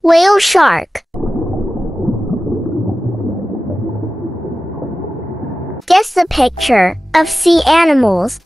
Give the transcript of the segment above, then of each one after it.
Whale shark. Guess the picture of sea animals.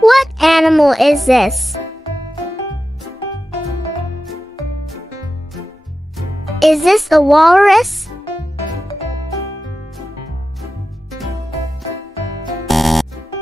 What animal is this? Is this a walrus?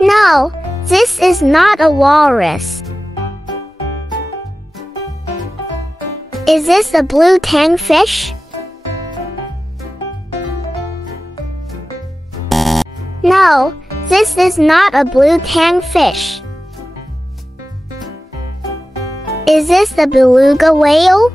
No, this is not a walrus. Is this a blue tang fish? No, this is not a blue tang fish. Is this a beluga whale?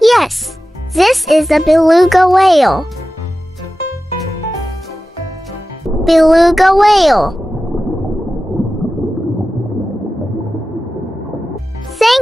Yes, this is a beluga whale. Beluga whale.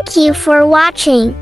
Thank you for watching.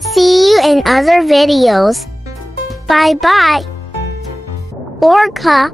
See you in other videos. Bye bye. Orca.